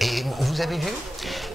Et vous avez vu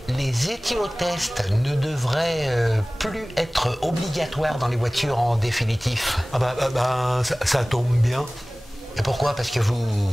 Les éthylotests ne devraient euh, plus être obligatoires dans les voitures en définitif. Ah bah, bah, bah, ça, ça tombe bien. Et pourquoi? Parce que vous...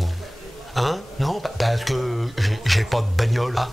Hein? Non, bah, parce que j'ai- j'ai pas de bagnole. Ah.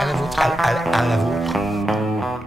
À la vôtre. À, à- à la vôtre.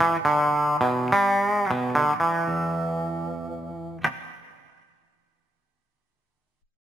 Bye.